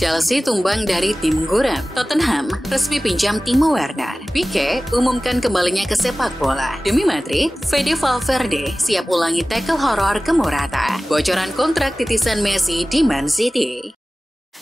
Chelsea tumbang dari tim Guram. Tottenham resmi pinjam Timo Werner. Pique umumkan kembalinya ke sepak bola. Demi Madrid, Fede Valverde siap ulangi tackle horor ke Morata. Bocoran kontrak titisan Messi di Man City.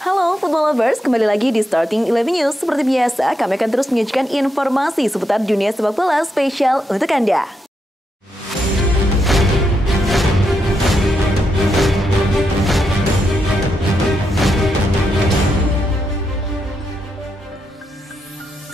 Halo football lovers, kembali lagi di Starting Eleven News. Seperti biasa, kami akan terus menyajikan informasi seputar dunia sepak bola spesial untuk Anda.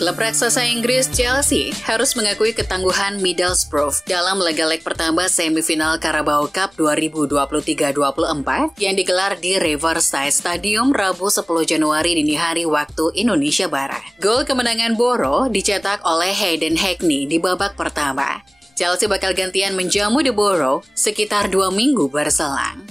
Klub raksasa Inggris Chelsea harus mengakui ketangguhan Middlesbrough dalam laga leg pertama semifinal Carabao Cup 2023-24 yang digelar di Riverside Stadium Rabu 10 Januari dini hari waktu Indonesia Barat. Gol kemenangan Boro dicetak oleh Hayden Hackney di babak pertama. Chelsea bakal gantian menjamu di Borough sekitar dua minggu berselang.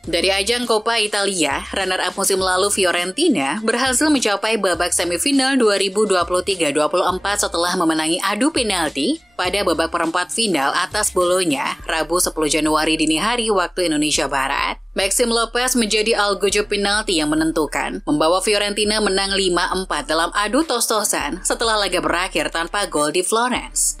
Dari ajang Coppa Italia, runner-up musim lalu Fiorentina berhasil mencapai babak semifinal 2023-24 setelah memenangi adu penalti pada babak perempat final atas Bolonya, Rabu 10 Januari dini hari waktu Indonesia Barat. Maxim Lopez menjadi algojo penalti yang menentukan, membawa Fiorentina menang 5-4 dalam adu tos-tosan setelah laga berakhir tanpa gol di Florence.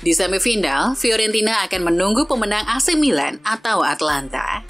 Di semifinal, Fiorentina akan menunggu pemenang AC Milan atau Atlanta.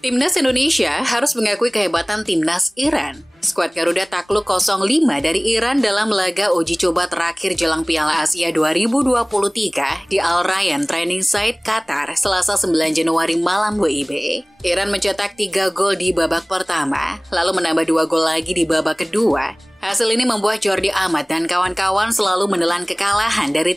Timnas Indonesia harus mengakui kehebatan timnas Iran. Skuad Garuda takluk 0-5 dari Iran dalam laga uji coba terakhir jelang Piala Asia 2023 di Al Rayyan Training Site Qatar Selasa 9 Januari malam WIB. Iran mencetak 3 gol di babak pertama, lalu menambah 2 gol lagi di babak kedua. Hasil ini membuat Jordi Amat dan kawan-kawan selalu menelan kekalahan dari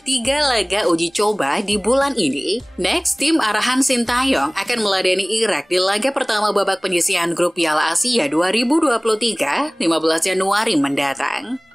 tiga laga uji coba di bulan ini. Next, tim arahan Sintayong akan meladeni Irak di laga pertama babak penyisian grup Piala Asia 2023 15 Januari mendatang.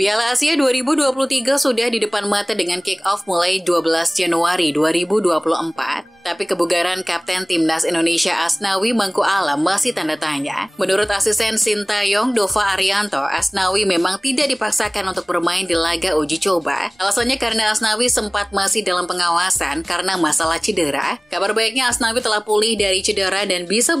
Piala Asia 2023 sudah di depan mata dengan kick-off mulai 12 Januari 2024. Tapi kebugaran Kapten Timnas Indonesia Asnawi Mangku Alam masih tanda tanya. Menurut asisten Sintayong Dova Arianto, Asnawi memang tidak dipaksakan untuk bermain di laga uji coba. Alasannya karena Asnawi sempat masih dalam pengawasan karena masalah cedera. Kabar baiknya Asnawi telah pulih dari cedera dan bisa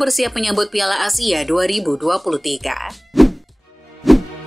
bersiap menyambut Piala Asia 2023.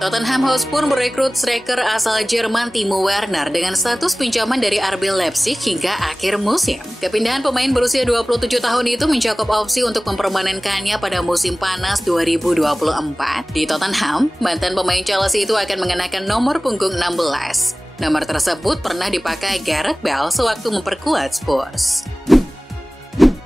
Tottenham Hotspur merekrut striker asal Jerman Timo Werner dengan status pinjaman dari RB Leipzig hingga akhir musim. Kepindahan pemain berusia 27 tahun itu mencakup opsi untuk mempermanenkannya pada musim panas 2024. Di Tottenham, mantan pemain Chelsea itu akan mengenakan nomor punggung 16. Nomor tersebut pernah dipakai Gareth Bale sewaktu memperkuat Spurs.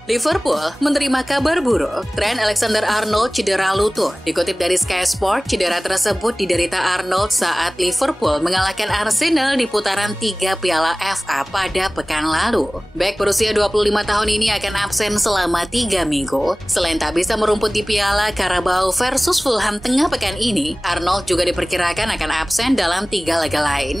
Liverpool menerima kabar buruk. Trent Alexander-Arnold cedera lutut. Dikutip dari Sky Sport, cedera tersebut diderita Arnold saat Liverpool mengalahkan Arsenal di putaran 3 Piala FA pada pekan lalu. Back berusia 25 tahun ini akan absen selama 3 minggu. Selain tak bisa merumput di Piala Carabao versus Fulham tengah pekan ini, Arnold juga diperkirakan akan absen dalam tiga laga lain,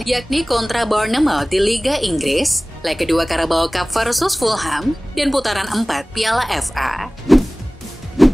yakni kontra Bournemouth di Liga Inggris, leg kedua Carabao Cup versus Fulham, dan putaran 4 Piala FA.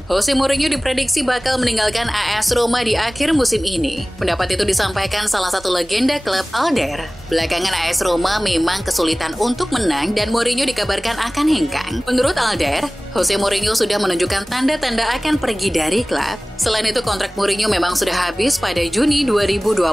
Jose Mourinho diprediksi bakal meninggalkan AS Roma di akhir musim ini. Pendapat itu disampaikan salah satu legenda klub Alder. Belakangan AS Roma memang kesulitan untuk menang dan Mourinho dikabarkan akan hengkang. Menurut Alder, Jose Mourinho sudah menunjukkan tanda-tanda akan pergi dari klub. Selain itu, kontrak Mourinho memang sudah habis pada Juni 2024.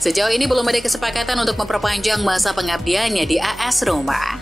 Sejauh ini belum ada kesepakatan untuk memperpanjang masa pengabdiannya di AS Roma.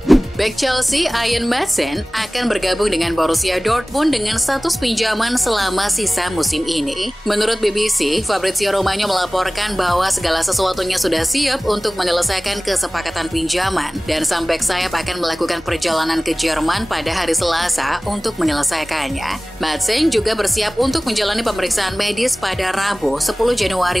Back Chelsea, Ian Madsen akan bergabung dengan Borussia Dortmund dengan status pinjaman selama sisa musim ini. Menurut BBC, Fabrizio Romano melaporkan bahwa segala sesuatunya sudah siap untuk menyelesaikan kesepakatan pinjaman dan sang back sayap akan melakukan perjalanan ke Jerman pada hari Selasa untuk menyelesaikannya. Madsen juga bersiap untuk menjalani pemeriksaan medis pada Rabu 10 Januari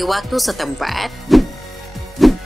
waktu setempat.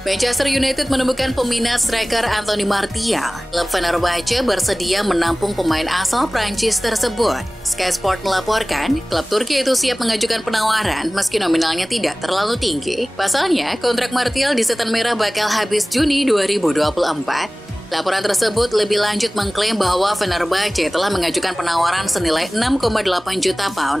Manchester United menemukan peminat striker Anthony Martial. Klub Fenerbahce bersedia menampung pemain asal Prancis tersebut. Sky Sport melaporkan, klub Turki itu siap mengajukan penawaran meski nominalnya tidak terlalu tinggi. Pasalnya, kontrak Martial di setan merah bakal habis Juni 2024. Laporan tersebut lebih lanjut mengklaim bahwa Fenerbahce telah mengajukan penawaran senilai 6,8 juta pound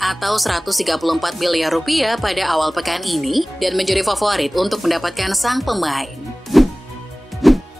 atau 134 miliar rupiah pada awal pekan ini dan menjadi favorit untuk mendapatkan sang pemain.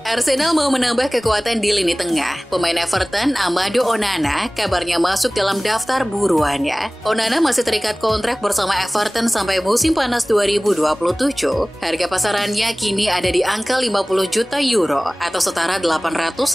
Arsenal mau menambah kekuatan di lini tengah. Pemain Everton, Amado Onana, kabarnya masuk dalam daftar buruannya. Onana masih terikat kontrak bersama Everton sampai musim panas 2027. Harga pasarannya kini ada di angka 50 juta euro atau setara 850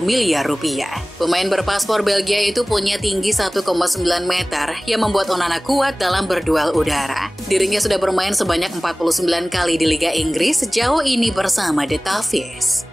miliar rupiah. Pemain berpaspor Belgia itu punya tinggi 1,9 meter yang membuat Onana kuat dalam berduel udara. Dirinya sudah bermain sebanyak 49 kali di Liga Inggris sejauh ini bersama The Toffees.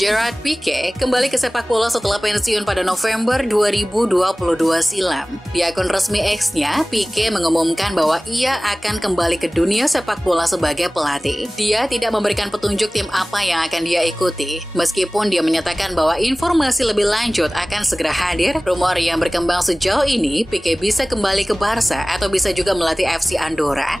Gerard Pique kembali ke sepak bola setelah pensiun pada November 2022 silam. Di akun resmi X-nya, Pique mengumumkan bahwa ia akan kembali ke dunia sepak bola sebagai pelatih. Dia tidak memberikan petunjuk tim apa yang akan dia ikuti. Meskipun dia menyatakan bahwa informasi lebih lanjut akan segera hadir, rumor yang berkembang sejauh ini, Pique bisa kembali ke Barca atau bisa juga melatih FC Andorra,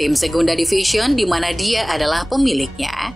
tim Segunda Division di mana dia adalah pemiliknya.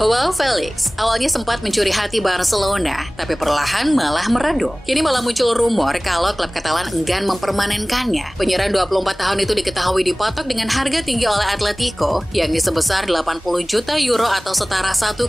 Joao Felix awalnya sempat mencuri hati Barcelona, tapi perlahan malah meredup. Kini malah muncul rumor kalau klub Katalan enggan mempermanenkannya. Penyerang 24 tahun itu diketahui dipatok dengan harga tinggi oleh Atletico, yakni sebesar 80 juta euro atau setara 1,3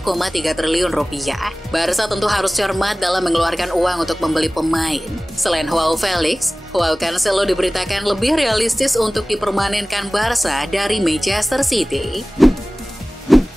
triliun rupiah. Barca tentu harus cermat dalam mengeluarkan uang untuk membeli pemain. Selain Joao Felix, Joao Cancelo diberitakan lebih realistis untuk dipermanenkan Barca dari Manchester City.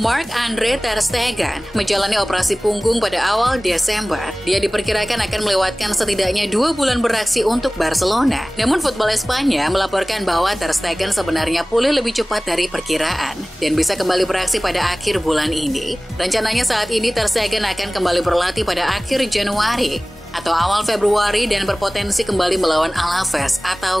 Mark Andre Ter Stegen menjalani operasi punggung pada awal Desember. Dia diperkirakan akan melewatkan setidaknya dua bulan beraksi untuk Barcelona. Namun Football Espanya melaporkan bahwa Ter Stegen sebenarnya pulih lebih cepat dari perkiraan dan bisa kembali beraksi pada akhir bulan ini. Rencananya saat ini Ter Stegen akan kembali berlatih pada akhir Januari atau awal Februari dan berpotensi kembali melawan Alaves atau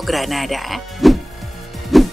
Granada.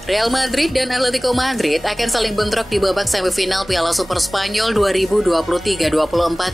Real Madrid dan Atletico Madrid akan saling bentrok di babak semifinal Piala Super Spanyol 2023-24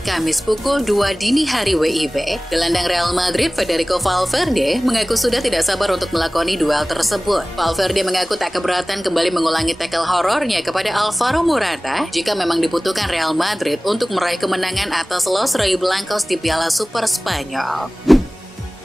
Kamis pukul 2 dini hari WIB. Gelandang Real Madrid Federico Valverde mengaku sudah tidak sabar untuk melakoni duel tersebut. Valverde mengaku tak keberatan kembali mengulangi tackle horornya kepada Alvaro Morata jika memang dibutuhkan Real Madrid untuk meraih kemenangan atas Los Rey Blancos di Piala Super Spanyol.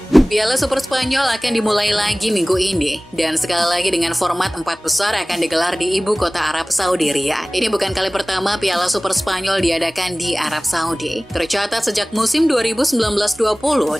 Piala Super Spanyol akan dimulai lagi minggu ini dan sekali lagi dengan format empat besar akan digelar di ibu kota Arab Saudi Riyadh. Ini bukan kali pertama Piala Super Spanyol diadakan di Arab Saudi. Tercatat sejak musim 2019-20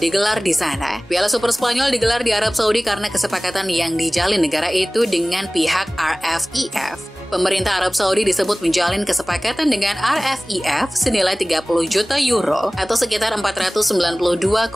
digelar di sana. Piala Super Spanyol digelar di Arab Saudi karena kesepakatan yang dijalin negara itu dengan pihak RFIF Pemerintah Arab Saudi disebut menjalin kesepakatan dengan RFIF senilai 30 juta euro atau sekitar 492,6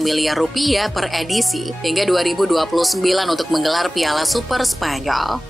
miliar rupiah per edisi hingga 2029 untuk menggelar Piala Super Spanyol.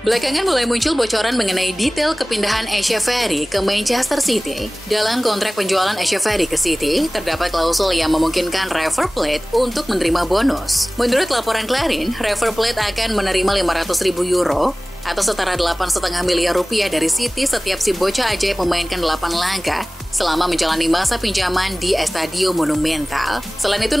Belakangan mulai muncul bocoran mengenai detail kepindahan Echeverry ke Manchester City. Dalam kontrak penjualan Echeverry ke City, terdapat klausul yang memungkinkan River Plate untuk menerima bonus. Menurut laporan Clarin, River Plate akan menerima 500 ribu euro atau setara 8,5 miliar rupiah dari City setiap si bocah ajaib memainkan 8 laga selama menjalani masa pinjaman di Estadio Monumental. Selain itu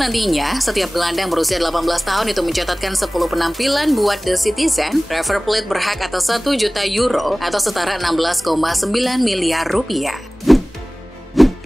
nantinya, setiap gelandang berusia 18 tahun itu mencatatkan 10 penampilan buat The Citizen, River Plate berhak atas 1 juta euro atau setara 16,9 miliar rupiah.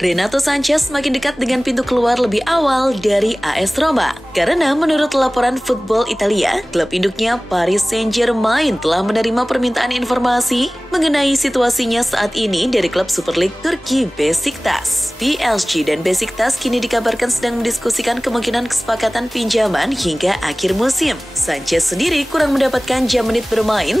Renato Sanchez makin dekat dengan pintu keluar lebih awal dari AS Roma. Karena menurut laporan Football Italia, klub induknya Paris Saint-Germain telah menerima permintaan informasi mengenai situasinya saat ini dari klub Super League Turki Besiktas. PSG dan Besiktas kini dikabarkan sedang mendiskusikan kemungkinan kesepakatan pinjaman hingga akhir musim. Sanchez sendiri kurang mendapatkan jam menit bermain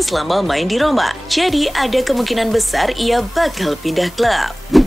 selama main di Roma. Jadi ada kemungkinan besar ia bakal pindah klub.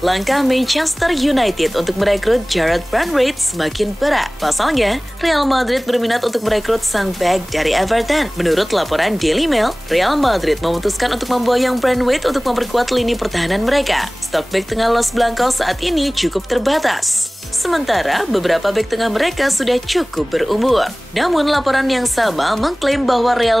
Langkah Manchester United untuk merekrut Jared Brandwaite semakin berat. Pasalnya, Real Madrid berminat untuk merekrut sang back dari Everton. Menurut laporan Daily Mail, Real Madrid memutuskan untuk memboyong Brandwaite untuk memperkuat lini pertahanan mereka. Stok back tengah Los Blancos saat ini cukup terbatas. Sementara beberapa back tengah mereka sudah cukup berumur. Namun laporan yang sama mengklaim bahwa Real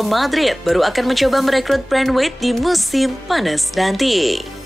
Madrid baru akan mencoba merekrut Brandwaite di musim panas nanti.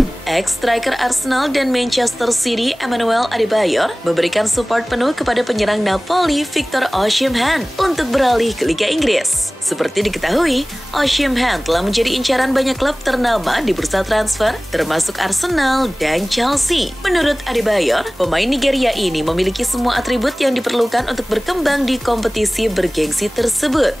Ex-striker Arsenal dan Manchester City Emmanuel Adebayor memberikan support penuh kepada penyerang Napoli Victor Osimhen untuk beralih ke Liga Inggris. Seperti diketahui, Osimhen telah menjadi incaran banyak klub ternama di bursa transfer, termasuk Arsenal dan Chelsea. Menurut Adebayor, pemain Nigeria ini memiliki semua atribut yang diperlukan untuk berkembang di kompetisi bergengsi tersebut.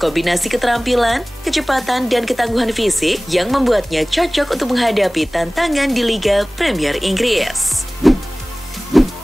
Kombinasi keterampilan, kecepatan, dan ketangguhan fisik yang membuatnya cocok untuk menghadapi tantangan di Liga Premier Inggris.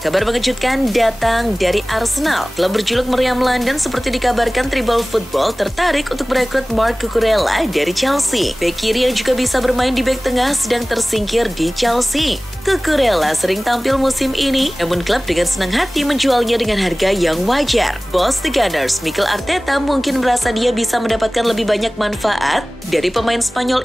Kabar mengejutkan datang dari Arsenal. Klub berjuluk meriam London seperti dikabarkan Tribal Football tertarik untuk merekrut Mark Cucurella dari Chelsea. Bek kiri yang juga bisa bermain di bek tengah sedang tersingkir di Chelsea. Cucurella sering tampil musim ini, namun klub dengan senang hati menjualnya dengan harga yang wajar. Bos The Gunners, Mikel Arteta mungkin merasa dia bisa mendapatkan lebih banyak manfaat dari pemain Spanyol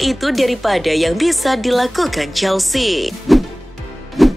itu daripada yang bisa dilakukan Chelsea.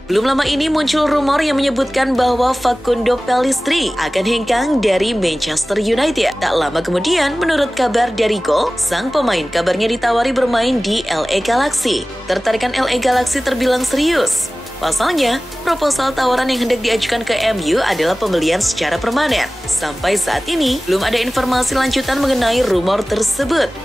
Belum lama ini muncul rumor yang menyebutkan bahwa Facundo Pellistri akan hengkang dari Manchester United. Tak lama kemudian, menurut kabar dari Goal, sang pemain kabarnya ditawari bermain di LA Galaxy. Tertarikan LA Galaxy terbilang serius. Pasalnya, proposal tawaran yang hendak diajukan ke MU adalah pembelian secara permanen. Sampai saat ini, belum ada informasi lanjutan mengenai rumor tersebut.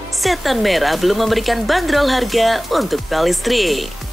Setan Merah belum memberikan bandrol harga untuk Pellistri.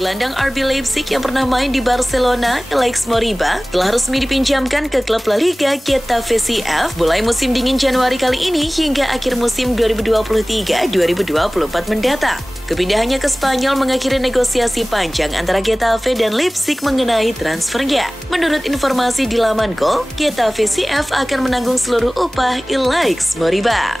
Gelandang RB Leipzig yang pernah main di Barcelona, Alex Moriba, telah resmi dipinjamkan ke klub La Liga Getafe CF mulai musim dingin Januari kali ini hingga akhir musim 2023-2024 mendatang. Kepindahannya ke Spanyol mengakhiri negosiasi panjang antara Getafe dan Leipzig mengenai transfernya. Menurut informasi di laman Gol, Getafe CF akan menanggung seluruh upah Alex Moriba.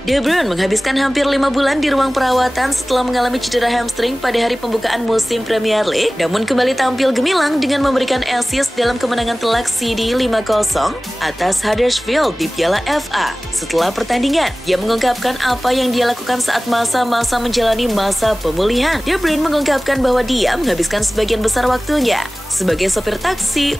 De Bruyne menghabiskan hampir lima bulan di ruang perawatan setelah mengalami cedera hamstring pada hari pembukaan musim Premier League, namun kembali tampil gemilang dengan memberikan assist dalam kemenangan telak CD 5-0 atas Huddersfield di Piala FA. Setelah pertandingan, ia mengungkapkan apa yang dia lakukan saat masa-masa menjalani masa pemulihan. De Bruyne mengungkapkan bahwa dia menghabiskan sebagian besar waktunya sebagai sopir taksi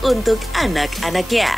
untuk anak-anaknya.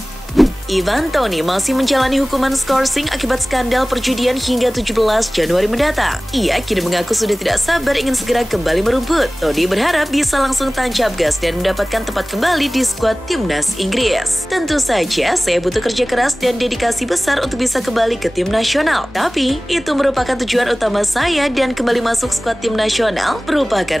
Ivan Toni masih menjalani hukuman skorsing akibat skandal perjudian hingga 17 Januari mendatang. Ia kini mengaku sudah tidak sabar ingin segera kembali merumput. Toni berharap bisa langsung tancap gas dan mendapatkan tempat kembali di skuad timnas Inggris. Tentu saja saya butuh kerja keras dan dedikasi besar untuk bisa kembali ke tim nasional. Tapi itu merupakan tujuan utama saya dan kembali masuk skuad tim nasional merupakan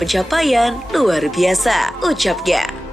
pencapaian luar biasa, ucapnya.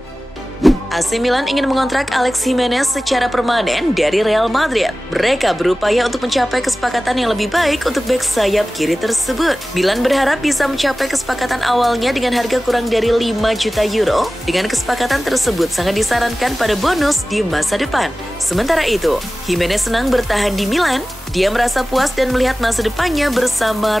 AC Milan ingin mengontrak Alex Jimenez secara permanen dari Real Madrid. Mereka berupaya untuk mencapai kesepakatan yang lebih baik untuk back sayap kiri tersebut. Milan berharap bisa mencapai kesepakatan awalnya dengan harga kurang dari 5 juta euro. Dengan kesepakatan tersebut sangat disarankan pada bonus di masa depan. Sementara itu, Jimenez senang bertahan di Milan. Dia merasa puas dan melihat masa depannya bersama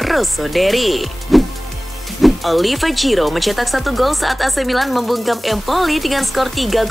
Rossoneri. Oliver Giroud mencetak satu gol saat AC Milan membungkam Empoli dengan skor 3-0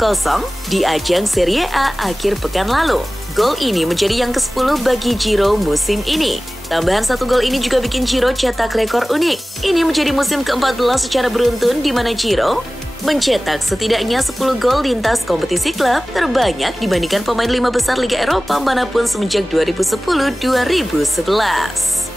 di ajang Serie A akhir pekan lalu. Gol ini menjadi yang ke-10 bagi Giroud musim ini. Tambahan satu gol ini juga bikin Giroud cetak rekor unik. Ini menjadi musim ke-14 secara beruntun di mana Giroud mencetak setidaknya 10 gol lintas kompetisi klub terbanyak dibandingkan pemain lima besar Liga Eropa mana pun semenjak 2010-2011.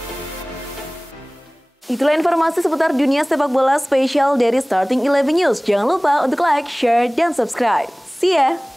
Itulah informasi seputar dunia sepak bola spesial dari Starting Eleven News. Jangan lupa untuk like, share, dan subscribe. See ya!